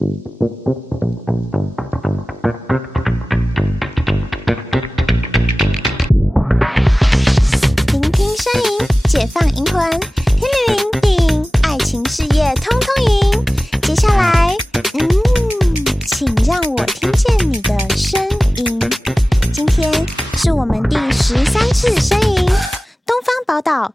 Thank you.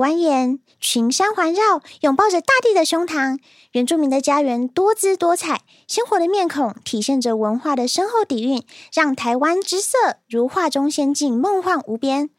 蜿蜒，群山环绕，拥抱着大地的胸膛。原住民的家园多姿多彩，鲜活的面孔体现着文化的深厚底蕴，让台湾之色如画中仙境，梦幻无边。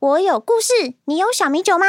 我有故事，你有小米酒吗？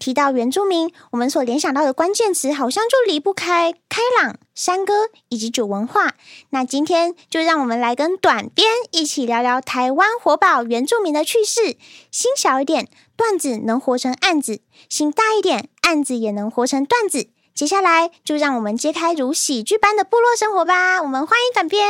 提到原住民，我们所联想到的关键词好像就离不开开朗、山歌以及酒文化。那今天就让我们来跟短编一起聊聊台湾活宝原住民的趣事。心小一点，段子能活成案子；心大一点，案子也能活成段子。接下来就让我们揭开如喜剧般的部落生活吧！我们欢迎短片。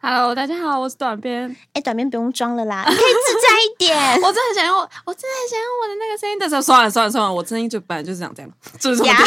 Hello，大家好，我是短片。哎，短片不用装了啦，你可以自在一点。我真的很想要，我真的很想要我的那个声音的时候，算了算了算了，我声音就本来就是长这样，就是这么。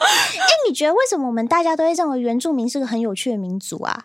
哎，你觉得为什么我们大家都会认为原住民是个很有趣的民族啊？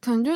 可能就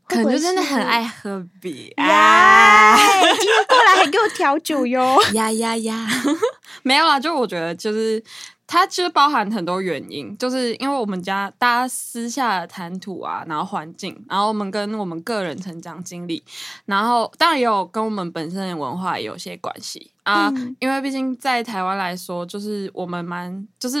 可能就真的很爱喝比呀！今天过来还给我调酒哟！呀 呀呀！没有啦，就我觉得就是它其实包含很多原因，就是因为我们家大家私下的谈吐啊，然后环境，然后我们跟我们个人成长经历，然后当然也有跟我们本身的文化也有些关系啊。嗯、因为毕竟在台湾来说，就是我们蛮就是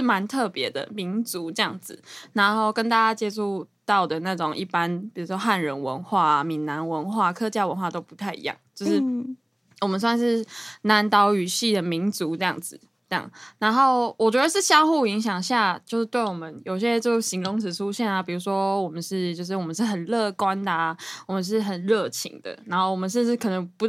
蛮特别的民族这样子，然后跟大家接触到的那种一般，比如说汉人文化、闽南文化、客家文化都不太一样，就是。嗯我们算是南岛语系的民族这样子，这样，然后我觉得是相互影响下，就是对我们有些就形容词出现啊，比如说我们是，就是我们是很乐观的啊，我们是很热情的，然后我们甚至可能不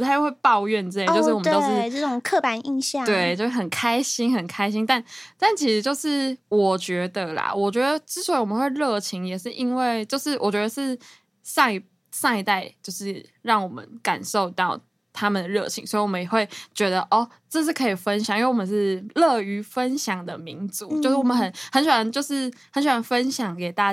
太会抱怨之类，就是我们都是这种刻板印象，对，就很开心，很开心。但但其实就是我觉得啦，我觉得之所以我们会热情，也是因为就是我觉得是上一上一代就是让我们感受到。他们的热情，所以我们也会觉得哦，这是可以分享，因为我们是乐于分享的民族，嗯、就是我们很很喜欢，就是很喜欢分享给大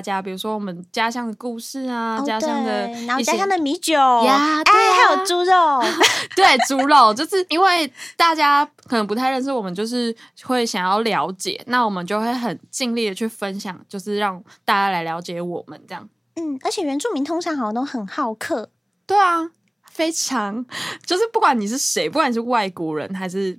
家，比如说我们家乡的故事啊，哦、家乡的，然后家乡的米酒呀，对还有猪肉，对，猪肉，就是因为大家可能不太认识我们，就是会想要了解，那我们就会很尽力的去分享，就是让大家来了解我们这样。嗯，而且原住民通常好像都很好客，对啊。非常，就是不管你是谁，不管你是外国人还是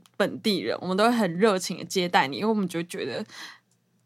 本地人，我们都会很热情的接待你，因为我们就觉得。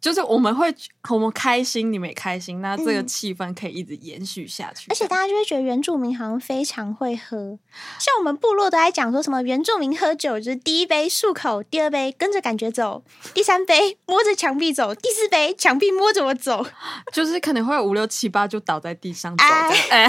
就是我们会我们开心，你们也开心，那这个气氛可以一直延续下去。嗯、而且大家就会觉得原住民好像非常会喝，像我们部落都在讲说什么原住民喝酒就是第一杯漱口，第二杯跟着感觉走，第三杯摸着墙壁走，第四杯墙壁摸着我走，就是可能会有五六七八就倒在地上走，哎，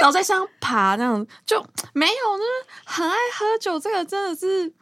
倒在上爬那种就没有，就是很爱喝酒，这个真的是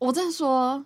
我在说。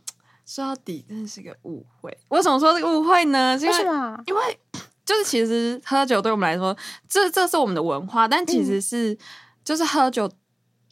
说到底，真的是个误会。为什么说这个误会呢？为什么？因为 就是其实喝酒对我们来说，这这是我们的文化，但其实是、嗯、就是喝酒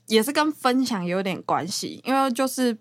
也是跟分享有点关系。因为就是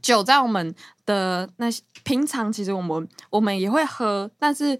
酒在我们的那些平常，其实我们我们也会喝，但是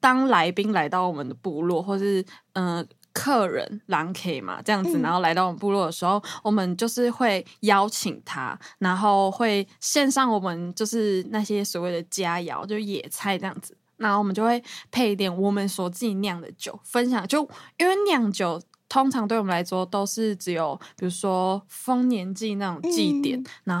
当来宾来到我们的部落，或是嗯。呃客人狼 K 嘛，这样子，然后来到我们部落的时候，嗯、我们就是会邀请他，然后会献上我们就是那些所谓的佳肴，就野菜这样子，然后我们就会配一点我们所自己酿的酒分享。就因为酿酒通常对我们来说都是只有，比如说丰年祭那种祭典，嗯、然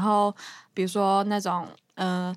后比如说那种呃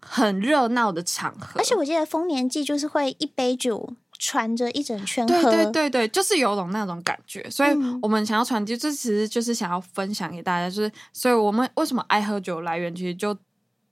很热闹的场合，而且我记得丰年祭就是会一杯酒。传着一整圈喝，对对对对，就是有种那种感觉，所以我们想要传递，这其实就是想要分享给大家，就是，所以我们为什么爱喝酒来源，其实就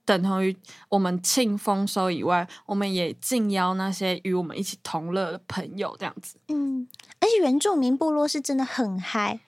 等同于我们庆丰收以外，我们也敬邀那些与我们一起同乐的朋友，这样子。嗯，而且原住民部落是真的很嗨，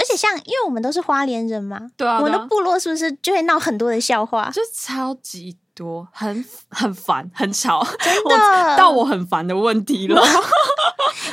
而且像因为我们都是花莲人嘛，对啊，我们的部落是不是就会闹很多的笑话？就超级。多很很烦很吵，真的 我到我很烦的问题了。哎、欸，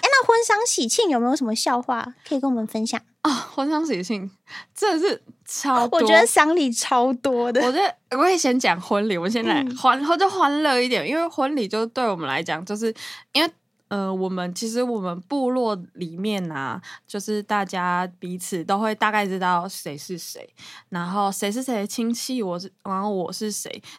那婚丧喜庆有没有什么笑话可以跟我们分享啊？婚丧喜庆真的是超多，我觉得丧礼超多的。我觉得我也先讲婚礼，我们现在欢或者欢乐一点，因为婚礼就对我们来讲，就是因为。呃，我们其实我们部落里面啊，就是大家彼此都会大概知道谁是谁，然后谁是谁的亲戚，我是，然后我是谁，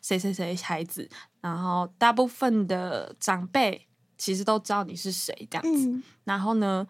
谁谁谁孩子，然后大部分的长辈其实都知道你是谁这样子。嗯、然后呢，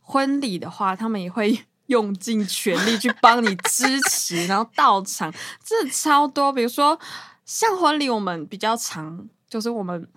婚礼的话，他们也会 用尽全力去帮你支持，然后到场，这超多。比如说像婚礼，我们比较常，就是我们。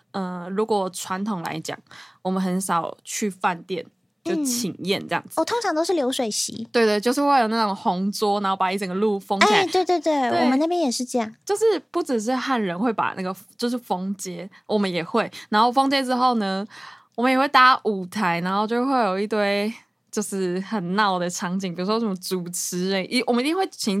嗯、呃，如果传统来讲，我们很少去饭店就请宴这样子。哦，通常都是流水席。对对，就是会有那种红桌，然后把一整个路封起来。哎，对对对，对我们那边也是这样。就是不只是汉人会把那个就是封街，我们也会。然后封街之后呢，我们也会搭舞台，然后就会有一堆。就是很闹的场景，比如说什么主持人，一我们一定会请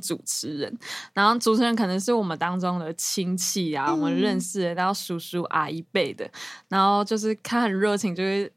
主持人，然后主持人可能是我们当中的亲戚啊，嗯、我们认识的，然后叔叔阿姨辈的，然后就是他很热情，就是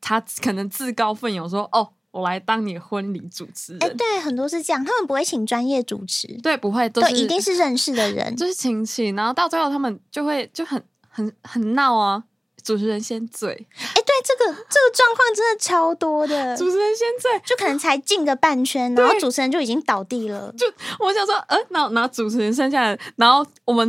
他可能自告奋勇说：“哦，我来当你婚礼主持人。”哎，对，很多是这样，他们不会请专业主持，对，不会，都一定是认识的人，就是亲戚，然后到最后他们就会就很很很闹啊。主持人先醉，哎，对，这个这个状况真的超多的。主持人现在，就可能才进个半圈，然后主持人就已经倒地了。就我想说，呃，那那主持人剩下来，然后我们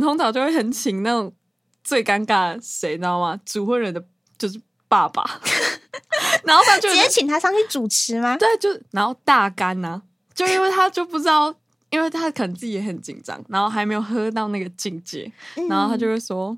通常就会很请那种最尴尬的谁，你知道吗？主婚人的就是爸爸，然后他就直接请他上去主持吗？对，就然后大干呐、啊，就因为他就不知道，因为他可能自己也很紧张，然后还没有喝到那个境界，然后他就会说，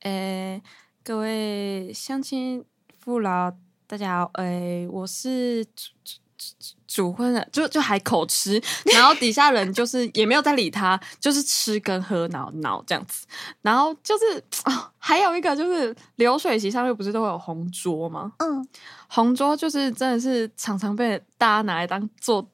哎、嗯。欸各位相亲父老，大家好，哎，我是主主主主婚人，就就还口吃，然后底下人就是也没有在理他，就是吃跟喝，闹闹这样子，然后就是哦，还有一个就是流水席上面不是都会有红桌吗？嗯，红桌就是真的是常常被大家拿来当做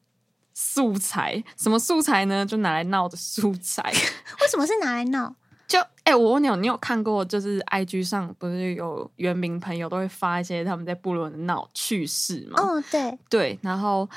素材，什么素材呢？就拿来闹的素材。为什么是拿来闹？就哎、欸，我问你，你有看过就是 IG 上不是有原名朋友都会发一些他们在部落的闹趣事吗？哦，对对，然后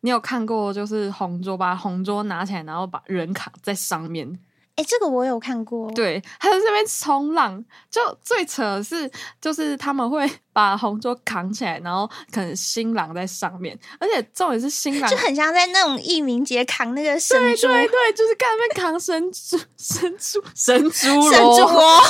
你有看过就是红桌把红桌拿起来，然后把人卡在上面。哎，这个我有看过。对，他在这边冲浪，就最扯的是，就是他们会 把红桌扛起来，然后可能新郎在上面，而且重点是新郎就很像在那种艺名节扛那个神猪，对对对，就是干那边扛神猪、神 猪、神猪神猪哦，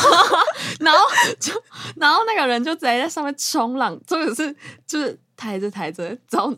然后就然后那个人就直接在上面冲浪，重点是就是抬着抬着，然后。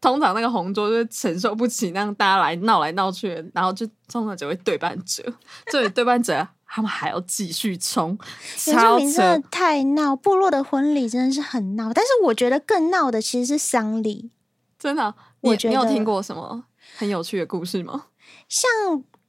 通常那个红桌就承受不起那样大家来闹来闹去，然后就通常只会对半折，这里对半折，他们还要继续冲，超扯，真的太闹。部落的婚礼真的是很闹，但是我觉得更闹的其实是丧礼。真的，我觉得你有听过什么很有趣的故事吗？像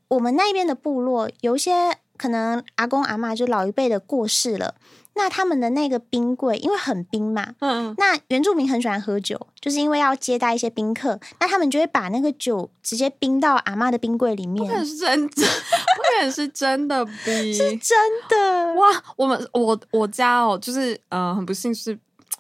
我们那边的部落，有一些可能阿公阿妈就老一辈的过世了。那他们的那个冰柜，因为很冰嘛，嗯，那原住民很喜欢喝酒，就是因为要接待一些宾客，那他们就会把那个酒直接冰到阿嬷的冰柜里面。是真的，不可能是真的冰，是真的哇！我们我我家哦，就是呃，很不幸是，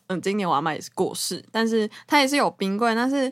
嗯，今年我阿妈也是过世，但是她也是有冰柜，但是。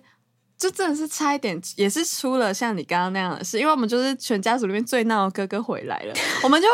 就真的是差一点，也是出了像你刚刚那样的事，因为我们就是全家族里面最闹的哥哥回来了，我们就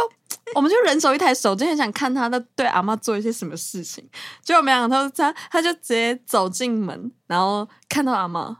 我们就人手一台手机，就很想看他在对阿嬷做一些什么事情。结果没想到他他就直接走进门，然后看到阿嬷，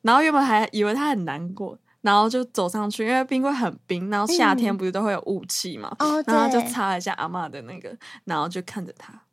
然后原本还以为他很难过，然后就走上去，因为冰柜很冰，然后夏天不是都会有雾气嘛，嗯、然后就擦了一下阿嬷的那个，然后就看着他，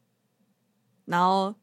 然后。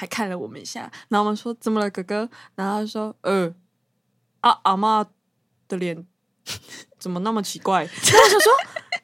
还看了我们一下，然后我们说怎么了，哥哥？然后他说：“呃，啊，阿妈的脸怎么那么奇怪？” 然后我就说：“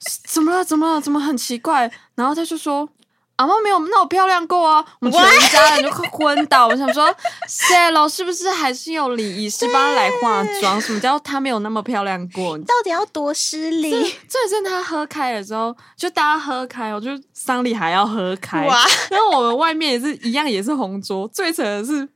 怎么了？怎么了？怎么很奇怪？”然后他就说。阿妈没有那么漂亮过啊！我们全家人就快昏倒。我想说，Salo 是不是还是有礼仪是帮他来化妆？什么叫他没有那么漂亮过？到底要多失礼？最是他喝开了之后，就大家喝开，我就丧礼还要喝开。哇！然后我们外面也是一样，也是红桌。最扯的是，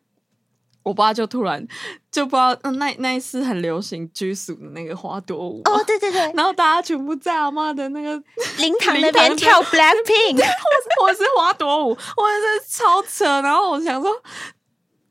我我爸就突然就不知道，嗯，那那一次很流行拘束的那个花朵舞哦，对对对，然后大家全部在阿妈的那个 灵堂那边跳 Blackpink，或或是花朵舞，我也是超扯。然后我想说，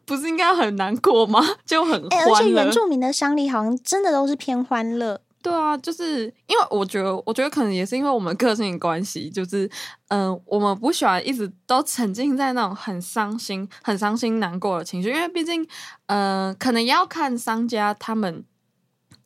不是应该很难过吗？就很欢乐。欸，而且原住民的丧礼好像真的都是偏欢乐。对啊，就是因为我觉得，我觉得可能也是因为我们个性关系，就是嗯、我们不喜欢一直都沉浸在那种很伤心、很伤心、难过的情绪，因为毕竟，嗯、可能要看商家他们。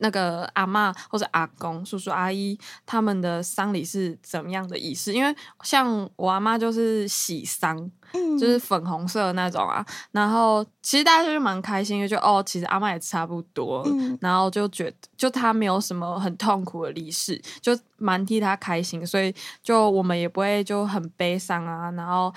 那个阿嬷或者阿公、叔叔、阿姨他们的丧礼是怎么样的仪式？因为像我阿妈就是喜丧，嗯，就是粉红色的那种啊。然后其实大家就是蛮开心的，就哦，其实阿嬷也差不多，嗯，然后就觉得就他没有什么很痛苦的离世，就蛮替他开心，所以就我们也不会就很悲伤啊。然后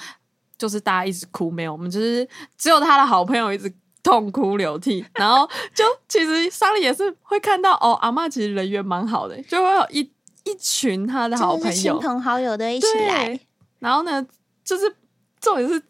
就是大家一直哭，没有，我们就是只有他的好朋友一直。痛哭流涕，然后就其实丧礼也是会看到哦，阿嬷其实人缘蛮好的，就会有一一群他的好朋友、亲朋好友的一起来。然后呢，就是重点是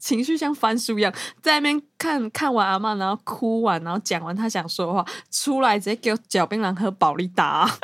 情绪像翻书一样，在那边看看完阿嬷，然后哭完，然后讲完他想说的话，出来直接给我嚼槟榔喝保利达、啊。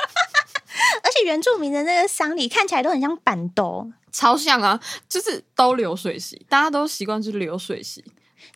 而且原住民的那个丧礼看起来都很像办桌，超像啊，就是都流水席，大家都习惯是流水席。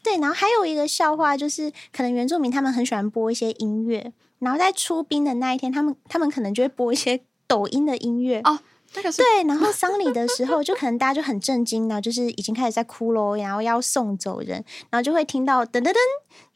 对，然后还有一个笑话，就是可能原住民他们很喜欢播一些音乐，然后在出殡的那一天，他们他们可能就会播一些抖音的音乐哦，那个是对，然后丧礼的时候，就可能大家就很震惊，然后就是已经开始在哭喽，然后要送走人，然后就会听到噔噔噔，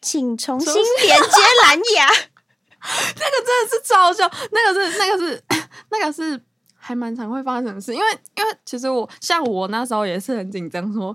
请重新连接蓝牙，那个真的是超笑，那个是那个是那个是还蛮常会发生的事，因为因为其实我像我那时候也是很紧张说。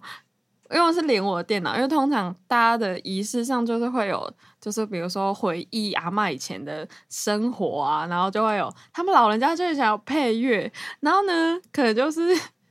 因为我是连我的电脑，因为通常大家的仪式上就是会有，就是比如说回忆阿嬷以前的生活啊，然后就会有他们老人家就是想要配乐，然后呢，可能就是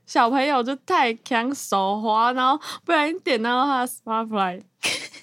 小朋友就太抢手滑，然后不小心点到他的 Spotify，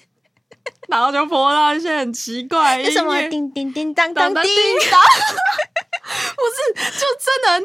然后就播到一些很奇怪的音乐，什么叮叮叮当当叮当。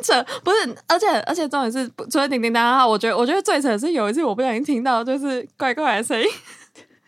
扯。不是，而且而且重点是，除了叮叮当哈，我觉得我觉得最扯的是有一次我不小心听到，就是怪怪的声音。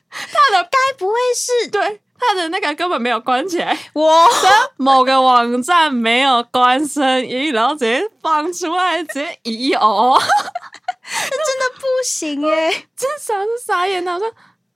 他的该不会是对他的那个根本没有关起来，我的某个网站没有关声音，然后直接放出来，直接咦咦哦哦，这真的不行哎，真傻是傻眼的！我说我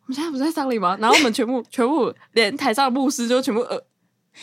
们现在不是在丧礼吗？然后我们全部全部连台上的牧师就全部呃。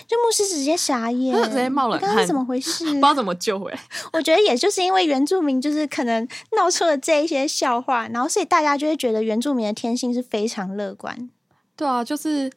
就牧师直接傻眼，他直接冒冷汗，刚刚怎么回事？不知道怎么救回来。我觉得也就是因为原住民就是可能闹出了这一些笑话，然后所以大家就会觉得原住民的天性是非常乐观。对啊，就是，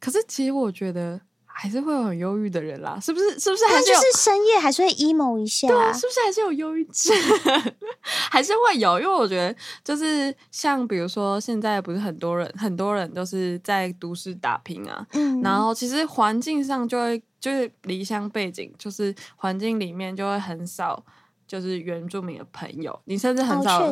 可是其实我觉得。还是会有很忧郁的人啦，是不是？是不是还是？就是深夜还是会 emo 一下？对啊，是不是还是有忧郁症？还是会有，因为我觉得就是像比如说现在不是很多人，很多人都是在都市打拼啊，嗯，然后其实环境上就会就是离乡背景，就是环境里面就会很少就是原住民的朋友，你甚至很少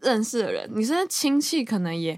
认识的人，哦，你甚至亲戚可能也。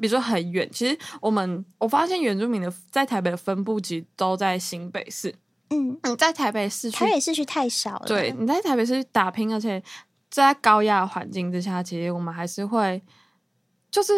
比如说很远，其实我们我发现原住民的在台北的分布其实都在新北市。嗯，你在台北市区，台北市区太少了。对，你在台北市打拼，而且在高压环境之下，其实我们还是会，就是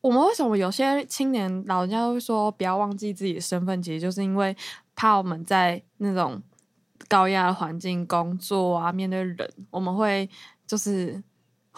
我们为什么有些青年老人家会说不要忘记自己的身份，其实就是因为怕我们在那种高压环境工作啊，面对人，我们会就是。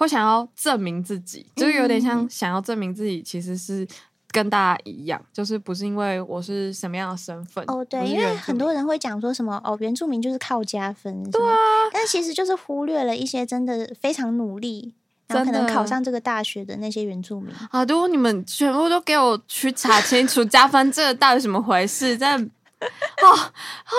会想要证明自己，就是有点像想要证明自己，其实是跟大家一样，嗯、就是不是因为我是什么样的身份哦，对，因为很多人会讲说什么哦，原住民就是靠加分，对啊，但其实就是忽略了一些真的非常努力，然后可能考上这个大学的那些原住民啊，如果你们全部都给我去查清楚 加分这个到底怎么回事，真 哦，哦，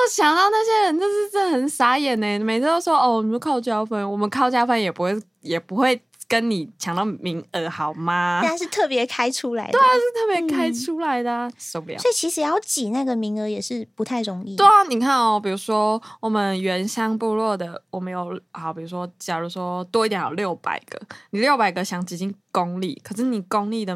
想到那些人，就是真的很傻眼呢。每次都说哦，我们靠加分，我们靠加分也不会，也不会跟你抢到名额，好吗？但是特别开出来的，对啊，是特别开出来的，嗯、受不了。所以其实要挤那个名额也是不太容易。对啊，你看哦，比如说我们原乡部落的，我们有好，比如说，假如说多一点有六百个，你六百个想挤进公立，可是你公立的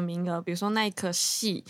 名额，比如说那一科系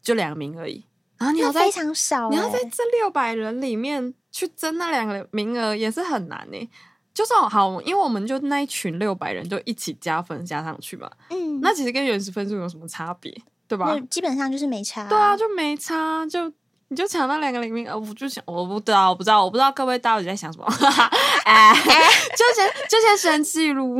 就两个名而已。然后你要在非常少，你要在这六百人里面去争那两个名额也是很难呢。就算好，因为我们就那一群六百人就一起加分加上去嘛。嗯，那其实跟原始分数有什么差别？对吧？基本上就是没差。对啊，就没差，就你就抢到两个里面，呃，我就想，我不知道，我不知道，我不知道各位到底在想什么，哎，就先就先生气噜，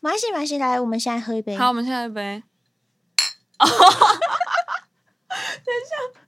没关系，没关系，来，我们现在喝一杯。好，我们现在一杯。等一下，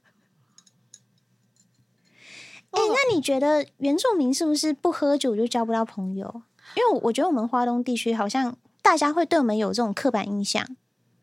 哎、欸，那你觉得原住民是不是不喝酒就交不到朋友？因为我觉得我们华东地区好像大家会对我们有这种刻板印象，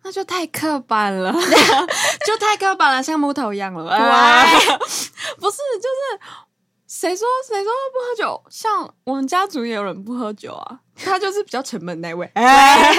那就太刻板了，就太刻板了，像木头一样了。哎、不是，就是谁说谁说不喝酒？像我们家族也有人不喝酒啊，他就是比较沉闷那位。哎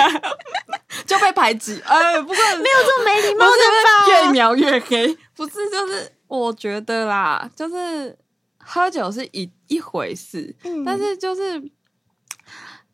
就被排挤，哎、欸，不过没有这么没礼貌的吧？越描越黑，不是，就是我觉得啦，就是喝酒是一一回事，嗯、但是就是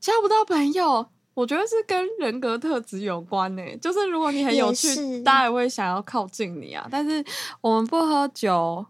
交不到朋友，我觉得是跟人格特质有关呢、欸。就是如果你很有趣，是大家也会想要靠近你啊。但是我们不喝酒，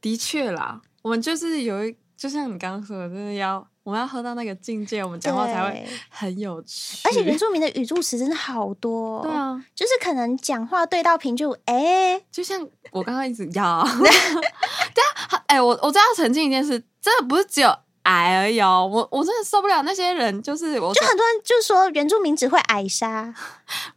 的确啦，我们就是有一，就像你刚刚说的，就是要。我们要喝到那个境界，我们讲话才会很有趣。而且原住民的语助词真的好多，对啊，就是可能讲话对到平就哎、欸，就像我刚刚一直要，对啊，哎，我我真要澄清一件事，真的不是只有矮而已哦，我我真的受不了那些人，就是我，就很多人就说原住民只会矮杀，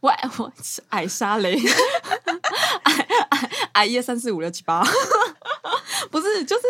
我我矮杀雷，矮矮矮一二三四五六七八，不是就是。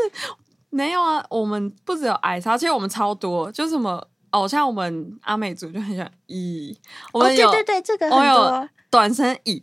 没有啊，我们不只有矮杀，其实我们超多，就是什么哦，像我们阿美族就很喜欢咦，我们有、哦、对对对，这个很多我有短身咦，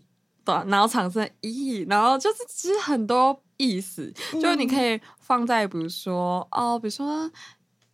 短然后产生意义，然后就是其实很多意思，嗯、就是你可以放在比如说哦，比如说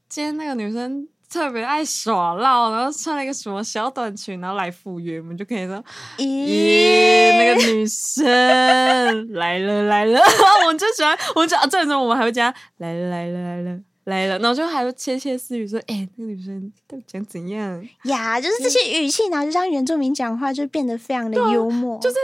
今天那个女生。特别爱耍闹，然后穿了一个什么小短裙，然后来赴约，我们就可以说：“咦，那个女生来了来了。” 我们就喜欢，我们就这时候我们还会加“来了来了来了来了”，然后就还会窃窃私语说：“哎、欸，那个女生到底想怎样呀？”就是这些语气，然后就像原住民讲话，就变得非常的幽默。就是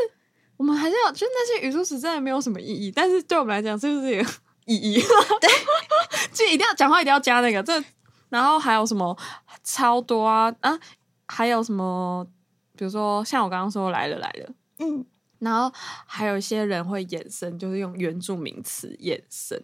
我们还是要，就那些语助词真的没有什么意义，但是对我们来讲，是不是有意义？对，就一定要讲话，一定要加那个这。然后还有什么超多啊啊！还有什么？比如说像我刚刚说来了来了，嗯，然后还有一些人会衍生，就是用原住名词衍生。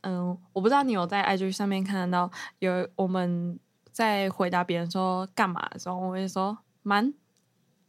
嗯，我不知道你有在 IG 上面看到有我们在回答别人说干嘛的时候，我会说蛮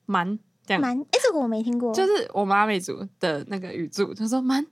蛮这样。蛮哎，这个我没听过，就是我们阿美族的那个语助，他说蛮，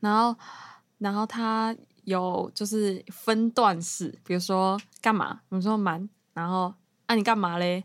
然后然后他。有就是分段式，比如说干嘛？我们说蛮，然后啊你干嘛嘞？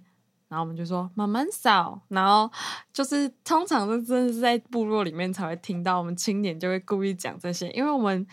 然后我们就说慢慢扫，然后就是通常都真的是在部落里面才会听到，我们青年就会故意讲这些，因为我们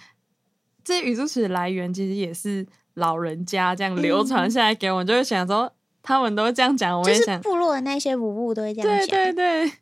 这些语助词的来源其实也是老人家这样流传下来给我们，嗯、就会想说他们都这样讲，我也想部落的那些舞步都会这样讲，对对对。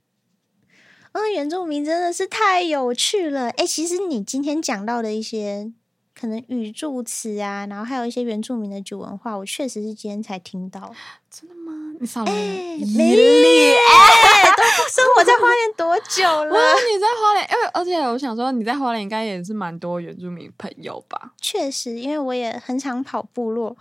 嗯，原住民真的是太有趣了，哎，其实你今天讲到的一些。可能语助词啊，然后还有一些原住民的酒文化，我确实是今天才听到。真的吗？你少来，欸、没理哎，都生活在花莲多久了？你在花莲，因为而且我想说，你在花莲应该也是蛮多原住民朋友吧？确实，因为我也很常跑部落。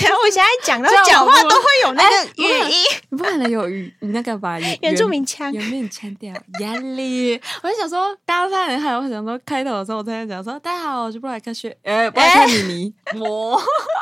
然后我现在讲到讲话都会有那个语音，你不可能有语，你那个吧原原住民腔，原住民腔调压力。我就想说，大家在还我想说开头的时候，我在讲说，大家好，我是布莱克雪，哎，布莱克妮妮，我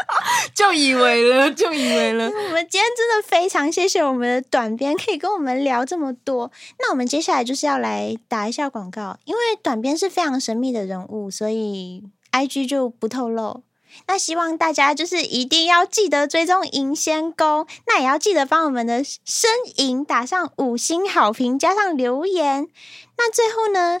就以为了，就以为了。我们今天真的非常谢谢我们的短编，可以跟我们聊这么多。那我们接下来就是要来打一下广告，因为短编是非常神秘的人物，所以 IG 就不透露。那希望大家就是一定要记得追踪银仙宫，那也要记得帮我们的声寅打上五星好评，加上留言。那最后呢，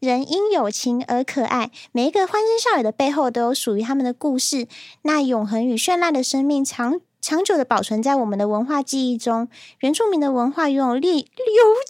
人因有情而可爱，每一个欢声笑语的背后都有属于他们的故事。那永恒与绚烂的生命长长久的保存在我们的文化记忆中。原住民的文化拥有历悠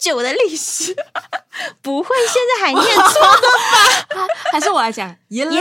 久的历史，不会现在还念错 的吧？还是我来讲，耶、yeah!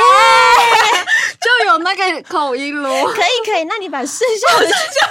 就有那个口音咯。可以可以，那你把剩下的讲，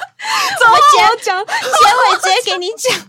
怎么讲？讲结尾直接给你讲。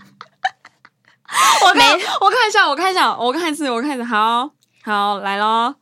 我看，我看一下，我看一下，我看一次，我看一次。好好来喽，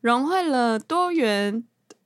融汇了多元。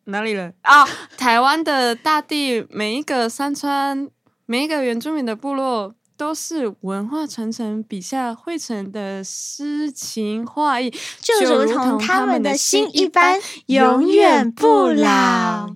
哪里了啊？台湾的大地，每一个山川，每一个原住民的部落，都是文化传承笔下汇成的诗情画意，就如同他们的心一般，永远不老。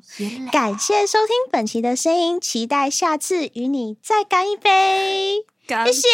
感谢收听本期的声音，期待下次与你再干一杯。谢谢，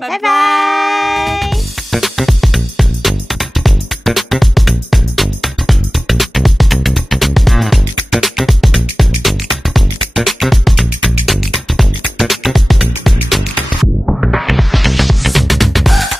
拜拜。拜拜。